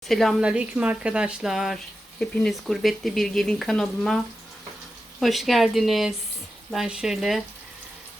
Selamünaleyküm arkadaşlar. Hepiniz Gurbette Bir Gelin kanalıma hoş geldiniz. Ben şöyle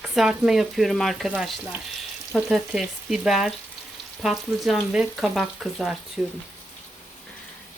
kızartma yapıyorum arkadaşlar. Patates, biber, patlıcan ve kabak kızartıyorum.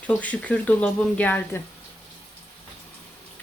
Çok şükür dolabım geldi.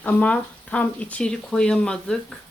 Ama tam içeri koyamadık.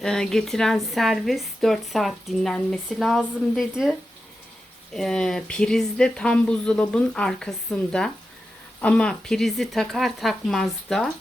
Ee, getiren servis 4 saat dinlenmesi lazım dedi e, prizde tam buzdolabın arkasında ama prizi takar takmaz da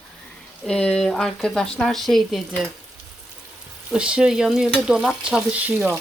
e, arkadaşlar şey dedi ışığı yanıyor ve dolap çalışıyor.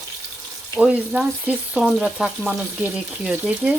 O yüzden siz sonra takmanız gerekiyor dedi.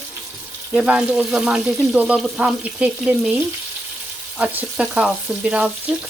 Ve ben de o zaman dedim dolabı tam iteklemeyin açıkta kalsın birazcık.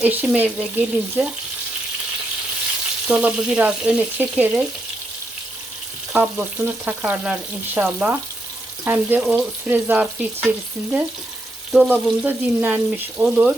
Eşim evde gelince dolabı biraz öne çekerek kablosunu takarlar inşallah. Hem de o süre zarfı içerisinde dolabımda dinlenmiş olur.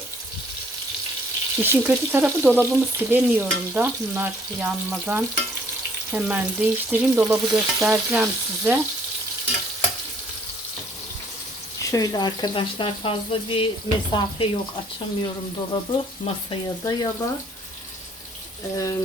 İşin kötü tarafı dolabımı silemiyorum da. Bunlar yanmadan hemen değiştireyim. Dolabı göstereceğim size. Şöyle arkadaşlar fazla bir mesafe yok. Açamıyorum dolabı. Masaya dayalı. Ee,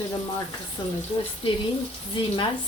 Şöyle markasını göstereyim. Siemens.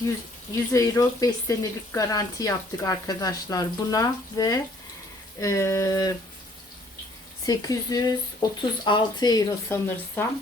100, 100 euro 5 senelik garanti yaptık arkadaşlar buna ve e, 836 euro sanırsam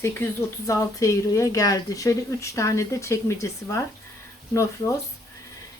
836 euroya geldi. Şöyle 3 tane de çekmecesi var. No frost.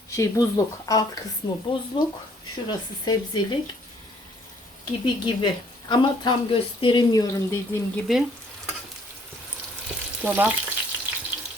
Şey buzluk. Alt kısmı buzluk. Şurası sebzelik. Gibi gibi. Ama tam gösteremiyorum dediğim gibi. Dolap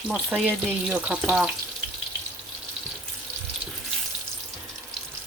masaya değiyor kapağı.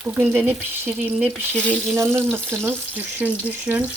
Bugün de ne pişireyim ne pişireyim inanır mısınız? Düşün düşün.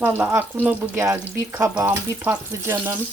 Valla aklıma bu geldi. Bir kabağım, bir patlıcanım.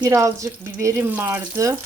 Birazcık biberim vardı.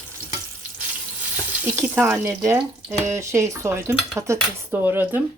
İki tane de e, şey soydum. Patates doğradım.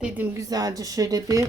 Dedim güzelce şöyle bir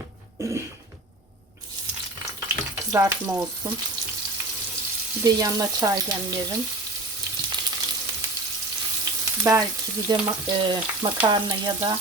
kızartma olsun. Bir de yanına çay demlerim. Belki bir de e, makarna ya da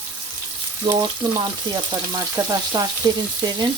yoğurtlu mantı yaparım arkadaşlar. Serin serin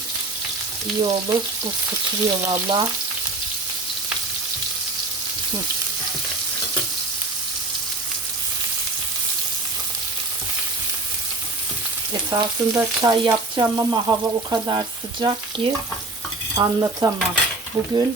iyi olur. Bu sıçrıyor valla. Esasında çay yapacağım ama hava o kadar sıcak ki anlatamam. Bugün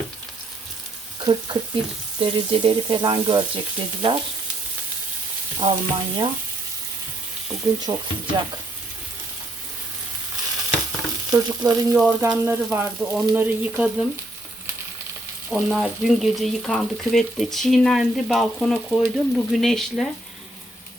40-41 dereceleri falan görecek dediler. Almanya. Bugün çok sıcak. Çocukların yorganları vardı. Onları yıkadım. Onlar dün gece yıkandı. Küvette çiğnendi. Balkona koydum. Bu güneşle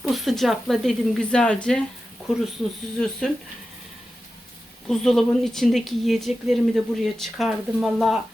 bu sıcakla dedim güzelce kurusun, süzülsün. Buzdolabının içindeki yiyeceklerimi de buraya çıkardım. Valla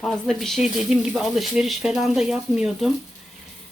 fazla bir şey dediğim gibi alışveriş falan da yapmıyordum.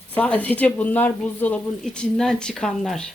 Sadece bunlar buzdolabının içinden çıkanlar.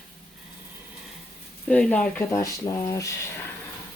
Böyle arkadaşlar.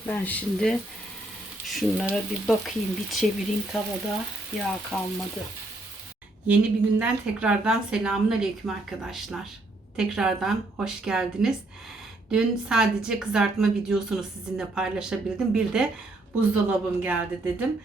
Ben şimdi şunlara bir bakayım, bir çevireyim tavada. Yağ kalmadı. Yeni bir günden tekrardan selamun aleyküm arkadaşlar. Tekrardan hoş geldiniz. Dün sadece kızartma videosunu sizinle paylaşabildim. Bir de buzdolabım geldi dedim.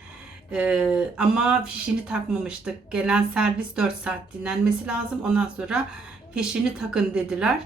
Ee, ama fişini takmamıştık. Gelen servis 4 saat dinlenmesi lazım. Ondan sonra fişini takın dediler.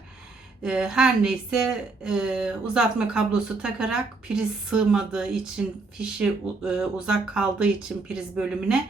Ee, her neyse e, uzatma kablosu takarak priz sığmadığı için fişi e, uzak kaldığı için priz bölümüne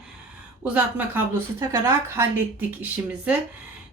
uzatma kablosu takarak hallettik işimizi.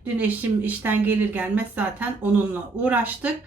Dün eşim işten gelir gelmez zaten onunla uğraştık.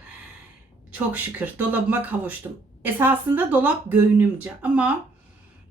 Çok şükür dolabıma kavuştum. Esasında dolap göğünümce ama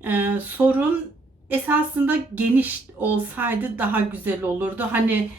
e, sorun esasında geniş olsaydı daha güzel olurdu. Hani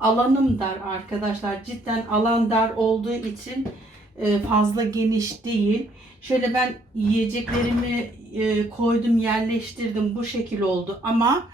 alanım dar arkadaşlar. Cidden alan dar olduğu için e, fazla geniş değil. Şöyle ben yiyeceklerimi e, koydum, yerleştirdim. Bu şekil oldu ama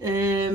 e,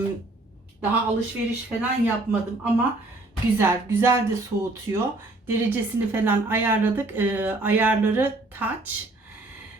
daha alışveriş falan yapmadım ama güzel, güzel de soğutuyor. Derecesini falan ayarladık. E, ayarları touch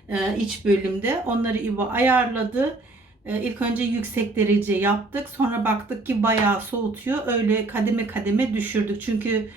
e, iç bölümde. Onları İbo ayarladı. E, ilk önce yüksek derece yaptık. Sonra baktık ki bayağı soğutuyor. Öyle kademe kademe düşürdük. Çünkü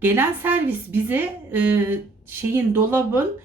gelen servis bize e, şeyin dolabın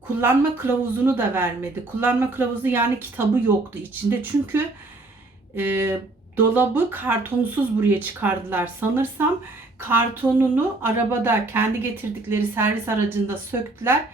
kullanma kılavuzunu da vermedi. Kullanma kılavuzu yani kitabı yoktu içinde. Çünkü e, dolabı kartonsuz buraya çıkardılar. Sanırsam kartonunu arabada kendi getirdikleri servis aracında söktüler.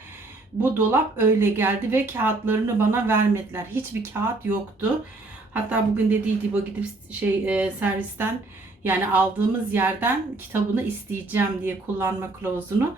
Bu dolap öyle geldi ve kağıtlarını bana vermediler. Hiçbir kağıt yoktu. Hatta bugün dediydi bu gidip şey e, servisten yani aldığımız yerden kitabını isteyeceğim diye kullanma kılavuzunu.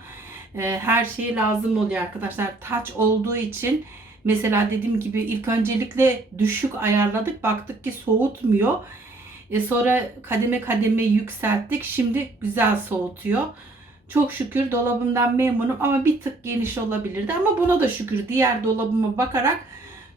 E, her şeyi lazım oluyor arkadaşlar. Touch olduğu için mesela dediğim gibi ilk öncelikle düşük ayarladık. Baktık ki soğutmuyor. E, sonra kademe kademe yükselttik. Şimdi güzel soğutuyor. Çok şükür dolabımdan memnunum ama bir tık geniş olabilirdi. Ama buna da şükür diğer dolabıma bakarak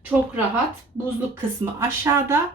çok rahat. Buzluk kısmı aşağıda.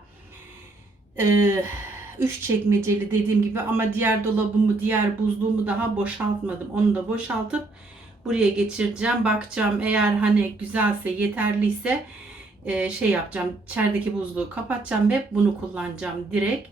Ee, üç çekmeceli dediğim gibi ama diğer dolabımı, diğer buzluğumu daha boşaltmadım. Onu da boşaltıp buraya geçireceğim. Bakacağım eğer hani güzelse, yeterliyse e, şey yapacağım. İçerideki buzluğu kapatacağım ve bunu kullanacağım direkt.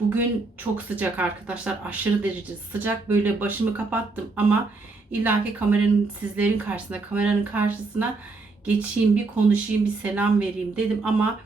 Bugün çok sıcak arkadaşlar. Aşırı derece sıcak. Böyle başımı kapattım ama illaki kameranın sizlerin karşısına, kameranın karşısına geçeyim bir konuşayım, bir selam vereyim dedim ama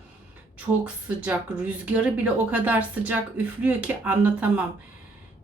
çok sıcak. Rüzgarı bile o kadar sıcak üflüyor ki anlatamam.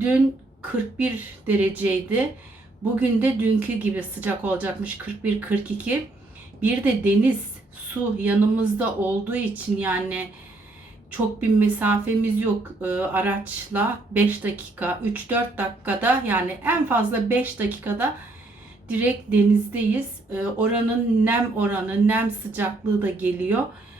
Dün 41 dereceydi. Bugün de dünkü gibi sıcak olacakmış 41-42. Bir de deniz, su yanımızda olduğu için yani çok bir mesafemiz yok e, araçla 5 dakika 3-4 dakikada yani en fazla 5 dakikada direkt denizdeyiz. E, oranın nem oranı, nem sıcaklığı da geliyor.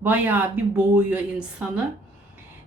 Bayağı bir boğuyor insanı.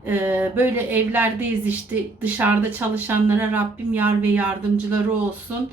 E, böyle evlerdeyiz işte dışarıda çalışanlara Rabbim yar ve yardımcıları olsun.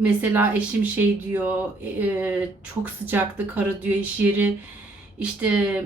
Mesela eşim şey diyor e, çok sıcaktı karı diyor iş yeri işte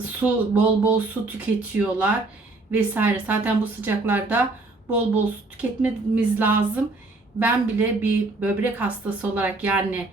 su bol bol su tüketiyorlar vesaire. Zaten bu sıcaklarda bol bol su tüketmemiz lazım. Ben bile bir böbrek hastası olarak yani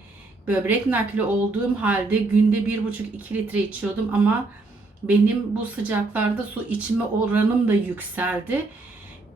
böbrek nakli olduğum halde günde 1,5-2 litre içiyordum ama benim bu sıcaklarda su içme oranım da yükseldi.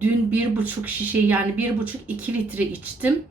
Dün 1,5 şişe yani 1,5-2 litre içtim.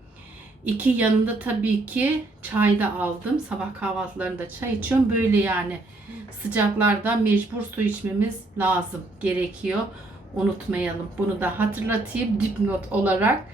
İki yanında tabii ki çay da aldım. Sabah kahvaltılarında çay içiyorum. Böyle yani sıcaklarda mecbur su içmemiz lazım, gerekiyor. Unutmayalım. Bunu da hatırlatayım dipnot olarak.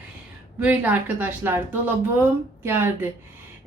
Böyle arkadaşlar dolabım geldi.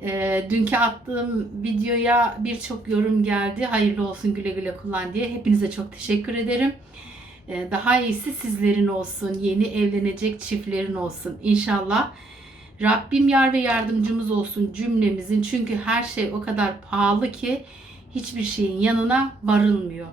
E, dünkü attığım videoya birçok yorum geldi. Hayırlı olsun güle güle kullan diye. Hepinize çok teşekkür ederim. E, daha iyisi sizlerin olsun. Yeni evlenecek çiftlerin olsun. İnşallah. Rabbim yar ve yardımcımız olsun cümlemizin. Çünkü her şey o kadar pahalı ki hiçbir şeyin yanına varılmıyor.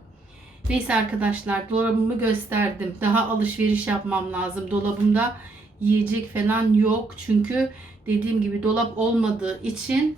Neyse arkadaşlar dolabımı gösterdim. Daha alışveriş yapmam lazım. Dolabımda yiyecek falan yok. Çünkü dediğim gibi dolap olmadığı için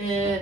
e,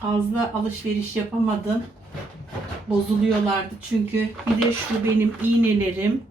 fazla alışveriş yapamadım. Bozuluyorlardı çünkü. Bir de şu benim iğnelerim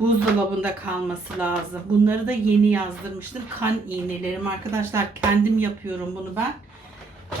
buzdolabında kalması lazım. Bunları da yeni yazdırmıştım. Kan iğnelerim arkadaşlar. Kendim yapıyorum bunu ben.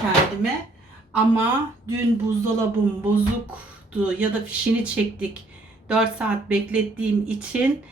Kendime. Ama dün buzdolabım bozuktu ya da fişini çektik. 4 saat beklettiğim için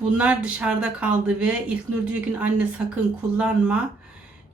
bunlar dışarıda kaldı ve İlknur diyor ki anne sakın kullanma.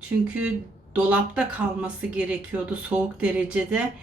Çünkü dolapta kalması gerekiyordu soğuk derecede.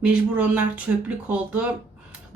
Mecbur onlar çöplük oldu.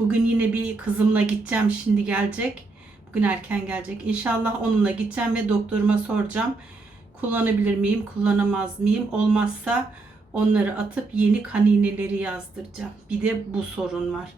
Bugün yine bir kızımla gideceğim. Şimdi gelecek. Bugün erken gelecek. İnşallah onunla gideceğim ve doktoruma soracağım. Kullanabilir miyim, kullanamaz mıyım? Olmazsa onları atıp yeni kan iğneleri yazdıracağım. Bir de bu sorun var.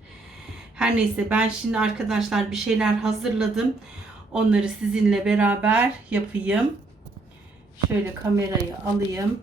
Her neyse ben şimdi arkadaşlar bir şeyler hazırladım. Onları sizinle beraber yapayım. Şöyle kamerayı alayım.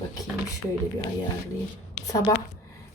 Bakayım şöyle bir ayarlayayım. Sabah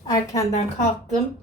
erkenden kalktım.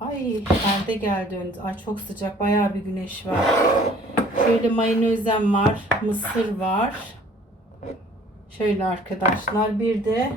Ay perde geldi önce. Ay çok sıcak. Bayağı bir güneş var. Şöyle mayonezem var. Mısır var. Şöyle arkadaşlar. Bir de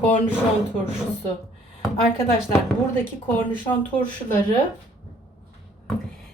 kornişon turşusu. Arkadaşlar buradaki kornişon turşuları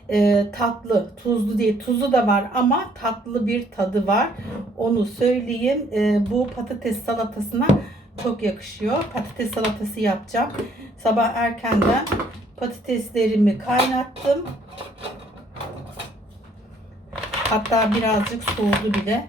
e, tatlı, tuzlu değil. Tuzu da var ama tatlı bir tadı var. Onu söyleyeyim. E, bu patates salatasına çok yakışıyor. Patates salatası yapacağım. Sabah erkenden patateslerimi kaynattım. Hatta birazcık soğudu bile.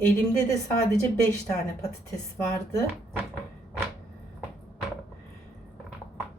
Elimde de sadece 5 tane patates vardı.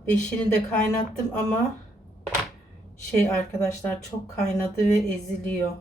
Beşini de kaynattım ama şey arkadaşlar çok kaynadı ve eziliyor.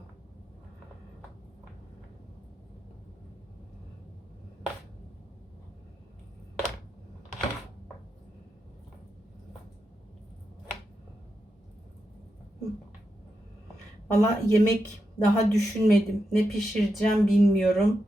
Valla yemek daha düşünmedim. Ne pişireceğim bilmiyorum.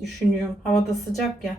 Düşünüyorum. Havada sıcak ya.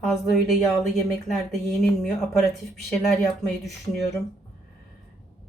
Fazla öyle yağlı yemekler de yenilmiyor. Aparatif bir şeyler yapmayı düşünüyorum.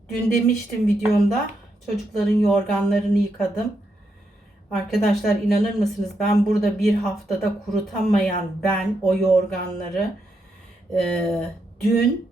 Dün demiştim videomda çocukların yorganlarını yıkadım. Arkadaşlar inanır mısınız ben burada bir haftada kurutamayan ben o yorganları e, dün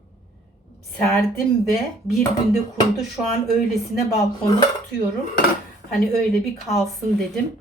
serdim ve bir günde kurudu. Şu an öylesine balkonda tutuyorum. Hani öyle bir kalsın dedim.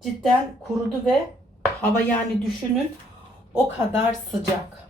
Cidden kurudu ve hava yani düşünün o kadar sıcak.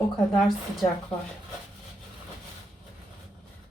O kadar sıcak var.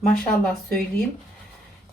Maşallah söyleyeyim.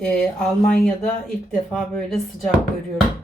Ee, Almanya'da ilk defa böyle sıcak görüyorum.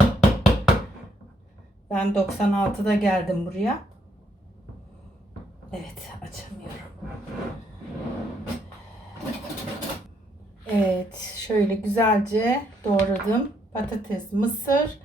Ben 96'da geldim buraya. Evet açamıyorum. Evet şöyle güzelce doğradım. Patates, mısır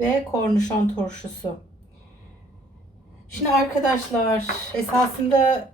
ve kornişon turşusu. Şimdi arkadaşlar esasında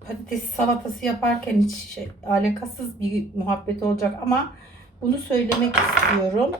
patates salatası yaparken hiç şey, alakasız bir muhabbet olacak ama bunu söylemek istiyorum.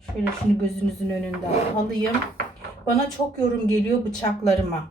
Şöyle şunu gözünüzün önünden alayım. Bana çok yorum geliyor bıçaklarıma.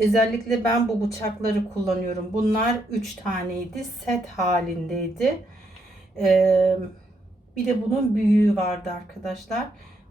Özellikle ben bu bıçakları kullanıyorum. Bunlar 3 taneydi. Set halindeydi. Ee, bir de bunun büyüğü vardı arkadaşlar.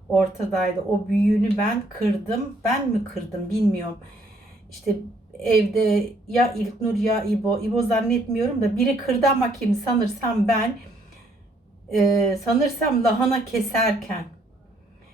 Ortadaydı. O büyüğünü ben kırdım. Ben mi kırdım bilmiyorum. İşte evde ya İlknur ya İbo. İbo zannetmiyorum da biri kırdı ama kim sanırsam ben. Ee, sanırsam lahana keserken.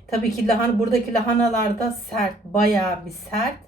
Tabii ki lahana, buradaki lahanalar da sert. Bayağı bir sert.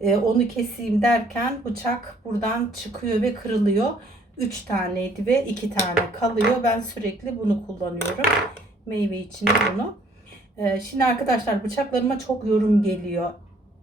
Ee, onu keseyim derken bıçak buradan çıkıyor ve kırılıyor. 3 taneydi ve 2 tane kalıyor. Ben sürekli bunu kullanıyorum. Meyve için bunu. Ee, şimdi arkadaşlar bıçaklarıma çok yorum geliyor.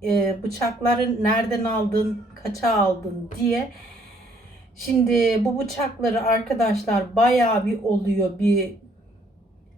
Ee, bıçakları nereden aldın, kaça aldın diye. Şimdi bu bıçakları arkadaşlar bayağı bir oluyor. Bir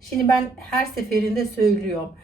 Şimdi ben her seferinde söylüyorum.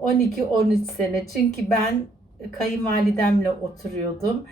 12-13 sene. Çünkü ben kayınvalidemle oturuyordum.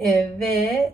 Ee, ve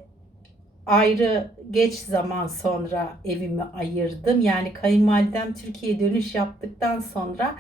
ayrı geç zaman sonra evimi ayırdım. Yani kayınvalidem Türkiye'ye dönüş yaptıktan sonra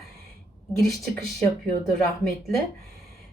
giriş çıkış yapıyordu rahmetli.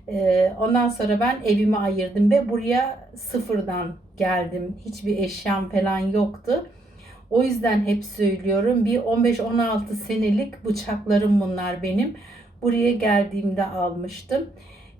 Ee, ondan sonra ben evimi ayırdım ve buraya sıfırdan geldim. Hiçbir eşyam falan yoktu. O yüzden hep söylüyorum bir 15-16 senelik bıçaklarım bunlar benim. Buraya geldiğimde almıştım.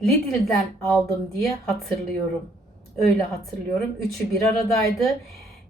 Lidl'den aldım diye hatırlıyorum. Öyle hatırlıyorum. Üçü bir aradaydı.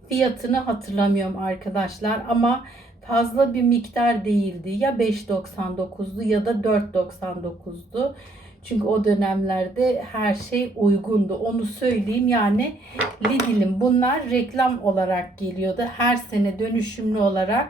Fiyatını hatırlamıyorum arkadaşlar ama fazla bir miktar değildi. Ya 5.99'du ya da 4.99'du. Çünkü o dönemlerde her şey uygundu. Onu söyleyeyim yani Lidl'in bunlar reklam olarak geliyordu. Her sene dönüşümlü olarak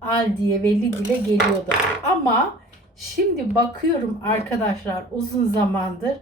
Aldi'ye ve Lidl'e geliyordu. Ama şimdi bakıyorum arkadaşlar uzun zamandır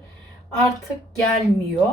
artık gelmiyor.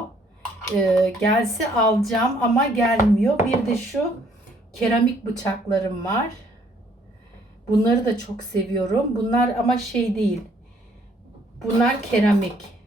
Ee, gelse alacağım ama gelmiyor. Bir de şu keramik bıçaklarım var. Bunları da çok seviyorum. Bunlar ama şey değil. Bunlar keramik.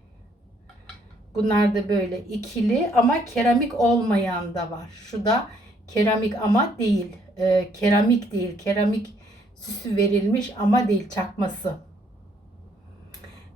Bunlar da böyle ikili ama keramik olmayan da var. Şu da keramik ama değil. Ee, keramik değil. Keramik süsü verilmiş ama değil çakması.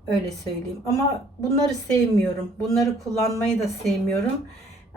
Öyle söyleyeyim. Ama bunları sevmiyorum. Bunları kullanmayı da sevmiyorum.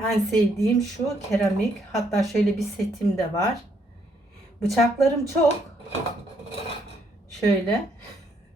En sevdiğim şu keramik. Hatta şöyle bir setim de var. Bıçaklarım çok. Şöyle.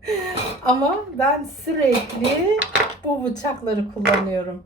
Ama ben sürekli bu bıçakları kullanıyorum.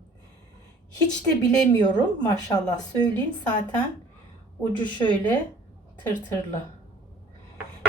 Hiç de bilemiyorum maşallah söyleyeyim zaten ucu şöyle tırtırlı.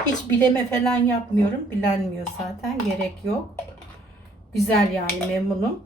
Hiç bileme falan yapmıyorum. Bilenmiyor zaten. Gerek yok. Güzel yani memnunum.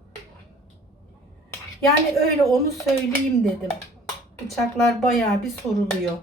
Yani öyle onu söyleyeyim dedim. Bıçaklar bayağı bir soruluyor.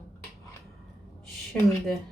Şimdi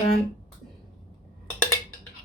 ben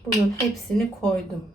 bunun hepsini koydum.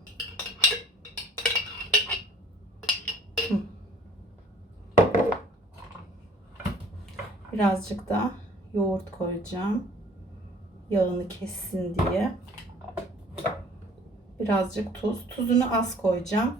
Birazcık da yoğurt koyacağım. Yağını kessin diye. Birazcık tuz. Tuzunu az koyacağım.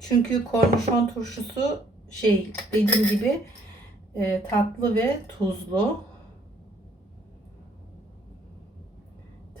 Çünkü kornişon turşusu şey dediğim gibi e, tatlı ve tuzlu.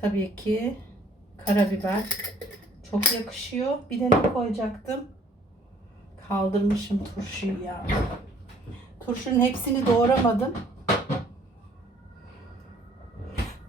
Tabii ki karabiber çok yakışıyor. Bir de ne koyacaktım? Kaldırmışım turşuyu ya. Turşunun hepsini doğramadım.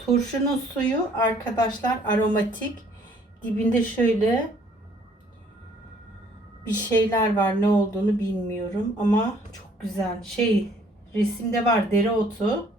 Turşunun suyu arkadaşlar aromatik. Dibinde şöyle bir şeyler var. Ne olduğunu bilmiyorum ama çok güzel. Şey resimde var dereotu.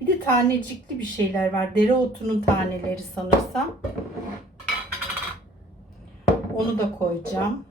Bir de tanecikli bir şeyler var. Dereotunun taneleri sanırsam. Onu da koyacağım.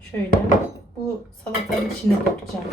Şöyle bu salatanın içine dökeceğim.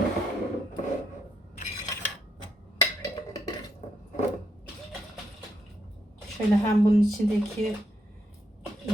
Şöyle hem bunun içindeki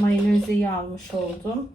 mayonezi almış oldum.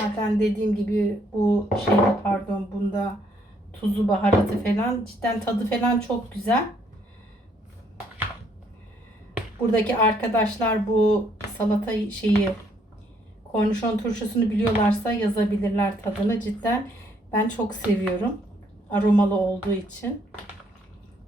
Zaten dediğim gibi bu şeyde pardon bunda tuzu baharatı falan cidden tadı falan çok güzel. Buradaki arkadaşlar bu salata şeyi kornişon turşusunu biliyorlarsa yazabilirler tadını cidden ben çok seviyorum aromalı olduğu için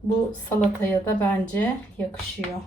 bu salataya da bence yakışıyor.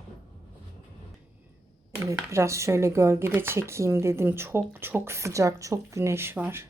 Evet biraz şöyle gölgede çekeyim dedim. Çok çok sıcak, çok güneş var.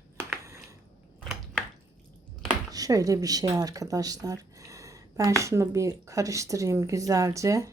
Şöyle bir şey arkadaşlar. Ben şunu bir karıştırayım güzelce.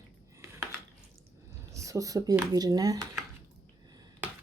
Sosu birbirine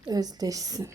özdeşsin.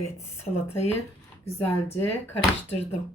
Evet salatayı güzelce karıştırdım.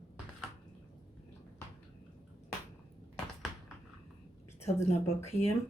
Bir tadına bakayım.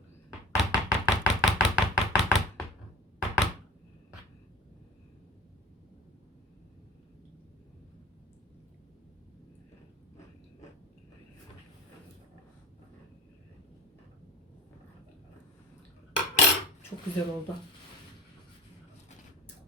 Çok güzel oldu.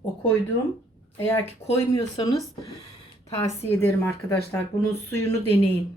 O koyduğum eğer ki koymuyorsanız tavsiye ederim arkadaşlar. Bunun suyunu deneyin.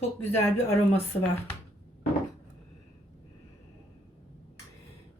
Çok güzel bir aroması var.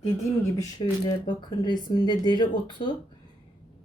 Dediğim gibi şöyle bakın resminde deri otu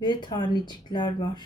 ve tanecikler var.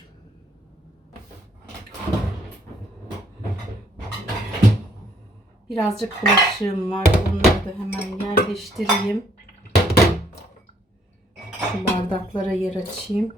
Birazcık bulaşığım var. Onları da hemen yerleştireyim. Şu bardaklara yer açayım.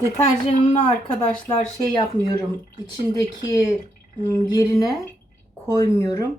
Deterjanını arkadaşlar şey yapmıyorum. İçindeki ım, yerine koymuyorum.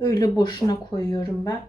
Öyle boşuna koyuyorum ben.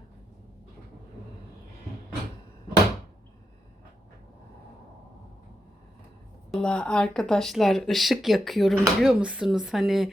Valla arkadaşlar ışık yakıyorum biliyor musunuz? Hani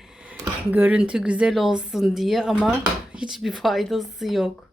görüntü güzel olsun diye ama hiçbir faydası yok.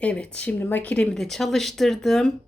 Evet şimdi makinemi de çalıştırdım.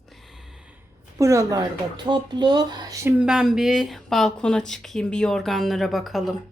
Buralarda toplu. Şimdi ben bir balkona çıkayım. Bir yorganlara bakalım.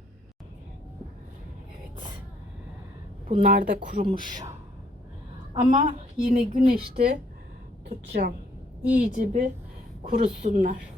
Evet. Bunlar da kurumuş. Ama yine güneşte tutacağım. İyice bir kurusunlar.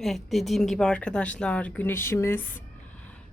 Evet dediğim gibi arkadaşlar güneşimiz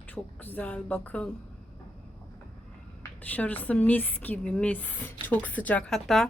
çok güzel bakın. Dışarısı mis gibi mis. Çok sıcak. Hatta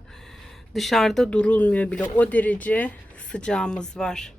dışarıda durulmuyor bile. O derece sıcağımız var.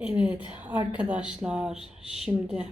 Evet arkadaşlar şimdi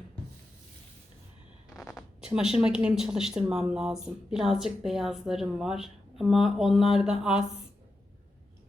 çamaşır makinemi çalıştırmam lazım. Birazcık beyazlarım var ama onlar da az.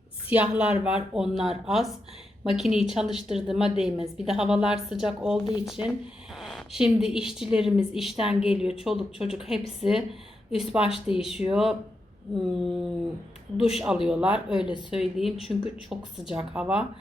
Siyahlar var onlar az. Makineyi çalıştırdığıma değmez. Bir de havalar sıcak olduğu için şimdi işçilerimiz işten geliyor. Çoluk çocuk hepsi üst baş değişiyor. Hmm, duş alıyorlar öyle söyleyeyim. Çünkü çok sıcak hava.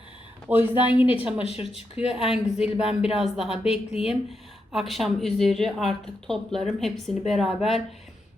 O yüzden yine çamaşır çıkıyor. En güzeli ben biraz daha bekleyeyim. Akşam üzeri artık toplarım. Hepsini beraber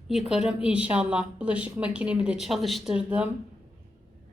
yıkarım inşallah. Bulaşık makinemi de çalıştırdım.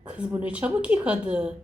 Kız bu ne çabuk yıkadı.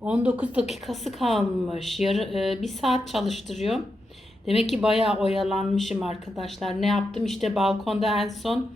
19 dakikası kalmış. Yarı, e, bir saat çalıştırıyorum. Demek ki bayağı oyalanmışım arkadaşlar. Ne yaptım? İşte balkonda en son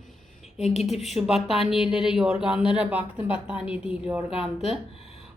e, gidip şu battaniyelere, yorganlara baktım. Battaniye değil yorgandı.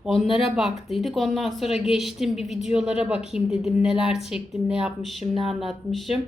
Onlara baktıydık. Ondan sonra geçtim bir videolara bakayım dedim. Neler çektim, ne yapmışım, ne anlatmışım.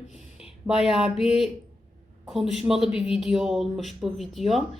Bayağı bir konuşmalı bir video olmuş bu video.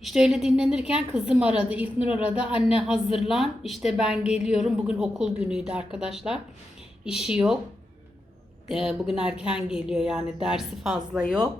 İşte öyle dinlenirken kızım aradı. İlknur aradı. Anne hazırlan. İşte ben geliyorum. Bugün okul günüydü arkadaşlar. İşi yok. Ee, bugün erken geliyor yani dersi fazla yok.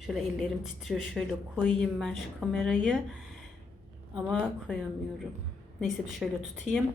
Şöyle ellerim titriyor. Şöyle koyayım ben şu kamerayı. Ama koyamıyorum. Neyse bir şöyle tutayım.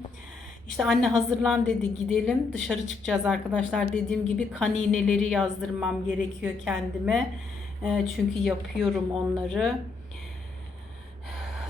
İşte anne hazırlan dedi gidelim. Dışarı çıkacağız arkadaşlar. Dediğim gibi kan iğneleri yazdırmam gerekiyor kendime. Ee, çünkü yapıyorum onları.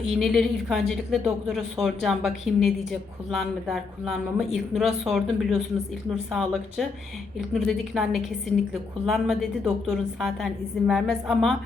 İğneleri ilk öncelikle doktora soracağım. Bakayım ne diyecek kullan mı der kullanma mı. İlknur'a sordum biliyorsunuz İlknur sağlıkçı. İlknur dedi ki anne kesinlikle kullanma dedi. Doktorun zaten izin vermez ama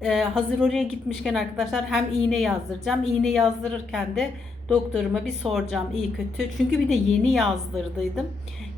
e, hazır oraya gitmişken arkadaşlar hem iğne yazdıracağım. İğne yazdırırken de doktoruma bir soracağım iyi kötü. Çünkü bir de yeni yazdırdıydım.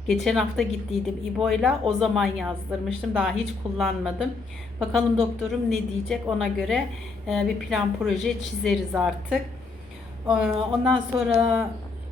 Geçen hafta gittiydim İbo'yla. O zaman yazdırmıştım. Daha hiç kullanmadım. Bakalım doktorum ne diyecek. Ona göre e, bir plan proje çizeriz artık. E, Ondan sonra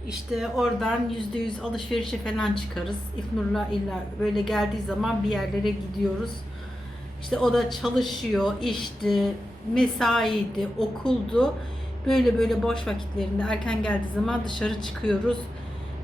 işte oradan %100 alışverişe falan çıkarız. İlknur'la illa böyle geldiği zaman bir yerlere gidiyoruz. İşte o da çalışıyor, işti, mesaiydi, okuldu. Böyle böyle boş vakitlerinde erken geldiği zaman dışarı çıkıyoruz.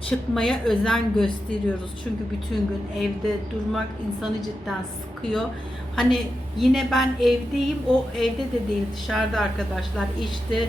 Çıkmaya özen gösteriyoruz. Çünkü bütün gün evde durmak insanı cidden sıkıyor. Hani yine ben evdeyim, o evde de değil dışarıda arkadaşlar. İşte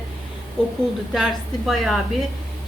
okuldu, dersti bayağı bir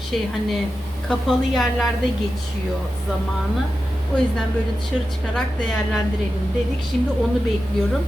şey hani kapalı yerlerde geçiyor zamanı. O yüzden böyle dışarı çıkarak değerlendirelim dedik. Şimdi onu bekliyorum.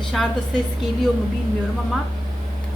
Dışarıda ses geliyor mu bilmiyorum ama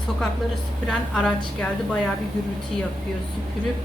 sokakları süpüren araç geldi. Bayağı bir gürültü yapıyor. Süpürüp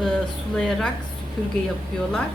e, sulayarak süpürge yapıyorlar.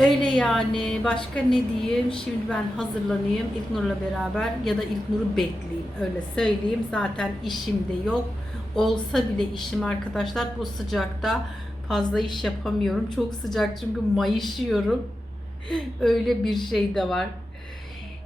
Öyle yani. Başka ne diyeyim? Şimdi ben hazırlanayım. İlknur'la beraber ya da İlknur'u bekleyeyim. Öyle söyleyeyim. Zaten işim de yok. Olsa bile işim arkadaşlar bu sıcakta fazla iş yapamıyorum. Çok sıcak çünkü mayışıyorum. Öyle bir şey de var.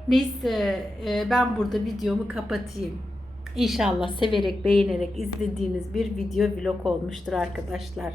Neyse e, ben burada videomu kapatayım. İnşallah severek, beğenerek izlediğiniz bir video vlog olmuştur arkadaşlar.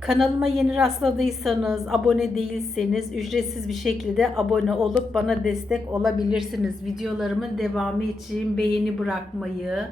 Kanalıma yeni rastladıysanız, abone değilseniz ücretsiz bir şekilde abone olup bana destek olabilirsiniz. Videolarımın devamı için beğeni bırakmayı,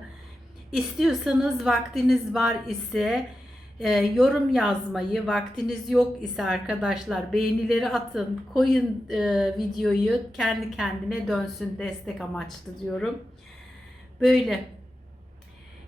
istiyorsanız vaktiniz var ise e, yorum yazmayı, vaktiniz yok ise arkadaşlar beğenileri atın, koyun e, videoyu kendi kendine dönsün destek amaçlı diyorum. Böyle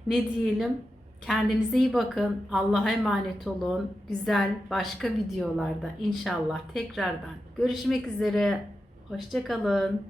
ne diyelim? Kendinize iyi bakın. Allah'a emanet olun. Güzel başka videolarda inşallah tekrardan görüşmek üzere. Hoşçakalın.